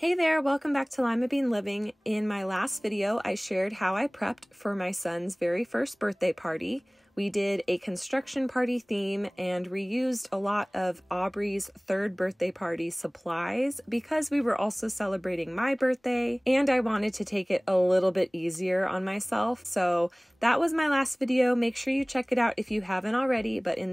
Hey there, welcome back to Limabean Living. In my last video, I shared how I prepped for my son's very first birthday party. We did a construction party theme and reused a lot of Aubrey's third birthday party supplies because we were also celebrating my birthday and I wanted to take it a little bit easier on myself. So that was my last video. Make sure you check it out if you haven't already. But in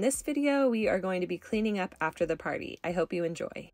this video, we are going to be cleaning up after the party. I hope you enjoy.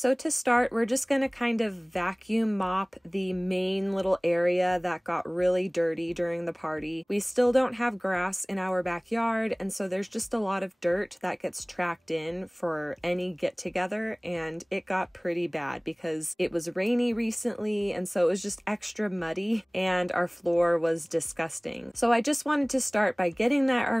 So to start, we're just going to kind of vacuum mop the main little area that got really dirty during the party. We still don't have grass in our backyard, and so there's just a lot of dirt that gets tracked in for any get together, and it got pretty bad because it was rainy recently, and so it was just extra muddy, and our floor was disgusting. So I just wanted to start by getting that our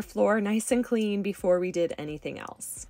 floor nice and clean before we did anything else.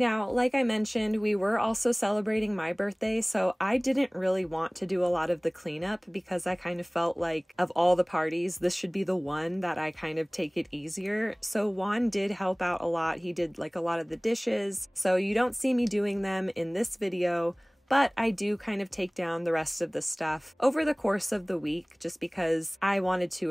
Now, like I mentioned, we were also celebrating my birthday, so I didn't really want to do a lot of the cleanup because I kind of felt like of all the parties, this should be the one that I kind of take it easier. So Juan did help out a lot. He did like a lot of the dishes. So you don't see me doing them in this video, but I do kind of take down the rest of the stuff over the course of the week just because I wanted to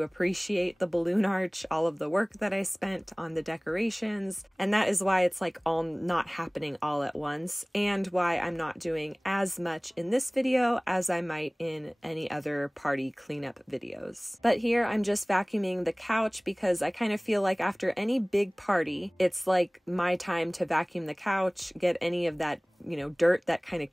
appreciate the balloon arch, all of the work that I spent on the decorations, and that is why it's like all not happening all at once and why I'm not doing as much in this video as I might in any other party cleanup videos. But here I'm just vacuuming the couch because I kind of feel like after any big party, it's like my time to vacuum the couch, get any of that you know, dirt that kind of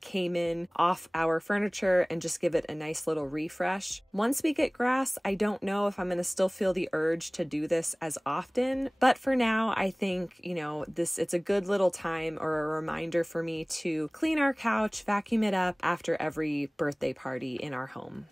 came in off our furniture and just give it a nice little refresh. Once we get grass, I don't know if I'm going to still feel the urge to do this as often, but for now, I think, you know, this it's a good little time or a reminder for me to clean our couch, vacuum it up after every birthday party in our home.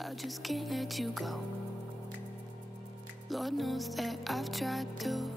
I just can't let you go. Lord knows that I've tried to.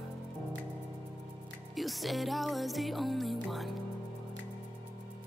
You said I was the only one.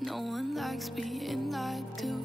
No one likes being lied to.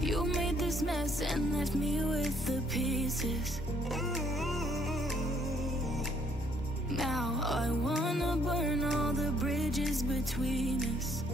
You made this mess and left me with the pieces. Now I wanna burn all the bridges between us.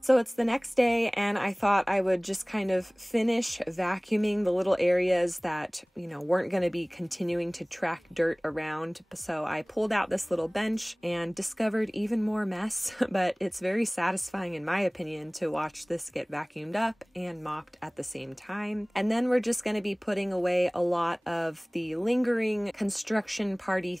So it's the next day, and I thought I would just kind of finish vacuuming the little areas that, you know, weren't going to be continuing to track dirt around. So I pulled out this little bench and discovered even more mess, but it's very satisfying, in my opinion, to watch this get vacuumed up and mopped at the same time. And then we're just going to be putting away a lot of the lingering construction party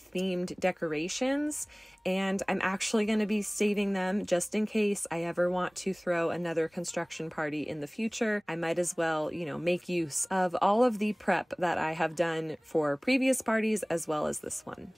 themed decorations and I'm actually going to be saving them just in case I ever want to throw another construction party in the future. I might as well, you know, make use of all of the prep that I have done for previous parties as well as this one.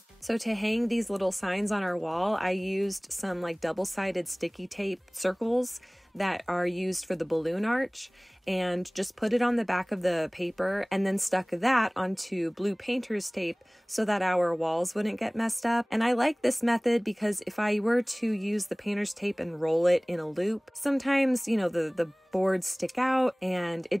So to hang these little signs on our wall, I used some like double-sided sticky tape circles that are used for the balloon arch and just put it on the back of the paper and then stuck that onto blue painter's tape so that our walls wouldn't get messed up. And I like this method because if I were to use the painter's tape and roll it in a loop, sometimes, you know, the, the boards stick out and it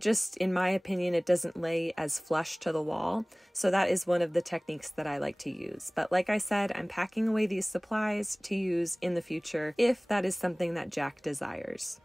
just, in my opinion, it doesn't lay as flush to the wall. So that is one of the techniques that I like to use. But like I said, I'm packing away these supplies to use in the future if that is something that Jack desires.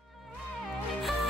I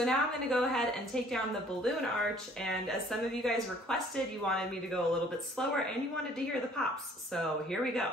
So now I'm gonna go ahead and take down the balloon arch and as some of you guys requested, you wanted me to go a little bit slower and you wanted to hear the pops. So here we go.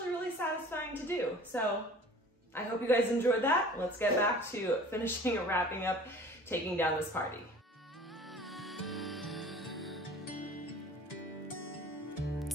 Actually really satisfying to do. So I hope you guys enjoyed that. Let's get back to finishing and wrapping up taking down this party.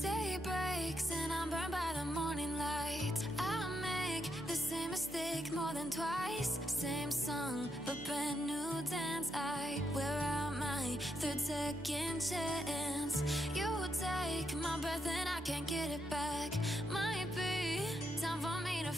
Day breaks and I'm burned by the morning light. I make the same mistake more than twice. Same song, but brand new dance. I wear out my third second chance. You take my breath and I can't get it back. Might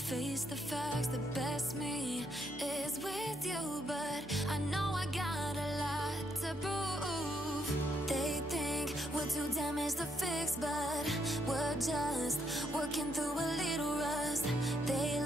face the facts. The best me is with you, but I know I got a lot to prove. They think we're too damaged to fix, but we're just working through a little rust. They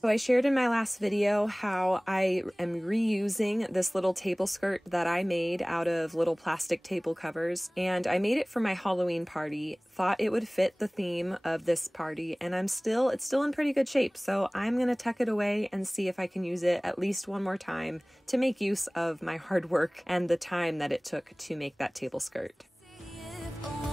so I shared in my last video how I am reusing this little table skirt that I made out of little plastic table covers and I made it for my Halloween party. Thought it would fit the theme of this party and I'm still it's still in pretty good shape. So I'm going to tuck it away and see if I can use it at least one more time to make use of my hard work and the time that it took to make that table skirt.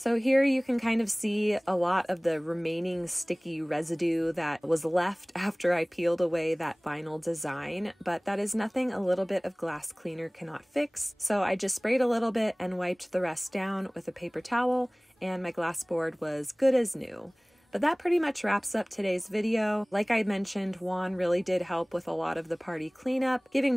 So here you can kind of see a lot of the remaining sticky residue that was left after I peeled away that vinyl design, but that is nothing a little bit of glass cleaner cannot fix. So I just sprayed a little bit and wiped the rest down with a paper towel and my glass board was good as new. But that pretty much wraps up today's video. Like I mentioned, Juan really did help with a lot of the party cleanup, giving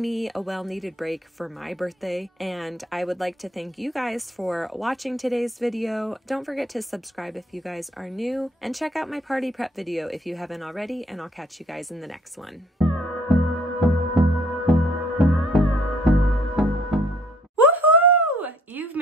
me a well-needed break for my birthday. And I would like to thank you guys for watching today's video. Don't forget to subscribe if you guys are new, and check out my party prep video if you haven't already, and I'll catch you guys in the next one.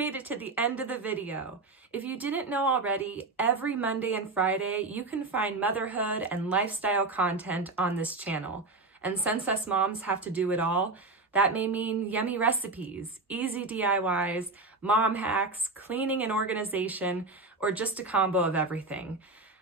It to the end of the video. If you didn't know already, every Monday and Friday, you can find motherhood and lifestyle content on this channel. And since us moms have to do it all, that may mean yummy recipes, easy DIYs, mom hacks, cleaning and organization, or just a combo of everything.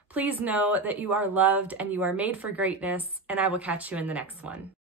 Please know that you are loved and you are made for greatness, and I will catch you in the next one.